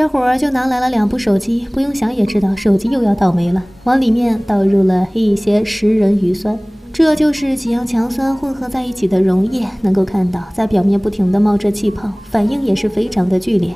小伙儿就拿来了两部手机，不用想也知道手机又要倒霉了。往里面倒入了一些食人鱼酸，这就是几样强酸混合在一起的溶液。能够看到，在表面不停的冒着气泡，反应也是非常的剧烈。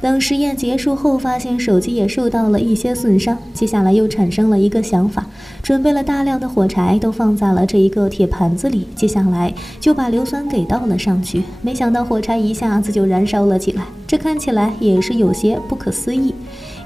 等实验结束后，发现手机也受到了一些损伤。接下来又产生了一个想法，准备了大量的火柴，都放在了这一个铁盘子里。接下来就把硫酸给倒了上去。没想到火柴一下子就燃烧了起来，这看起来也是有些不可思议。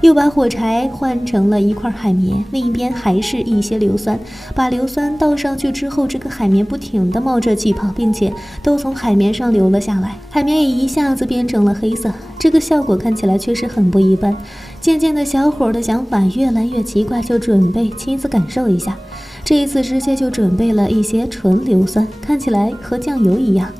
又把火柴换成了一块海绵，另一边还是一些硫酸。把硫酸倒上去之后，这个海绵不停地冒着气泡，并且都从海绵上流了下来，海绵也一下子变成了黑色。这个效果看起来确实很不一般。渐渐的，小伙的想法越来越奇怪，就准备亲自感受一下。这一次直接就准备了一些纯硫酸，看起来和酱油一样。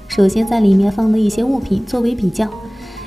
首先在里面放了一些物品作为比较。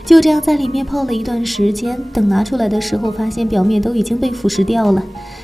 就这样在里面泡了一段时间，等拿出来的时候，发现表面都已经被腐蚀掉了。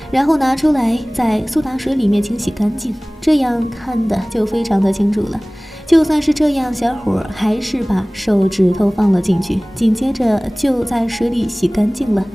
然后拿出来，在苏打水里面清洗干净，这样看的就非常的清楚了。就算是这样，小伙还是把手指头放了进去，紧接着就在水里洗干净了。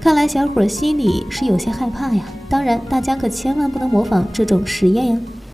看来小伙心里是有些害怕呀。当然，大家可千万不能模仿这种实验呀。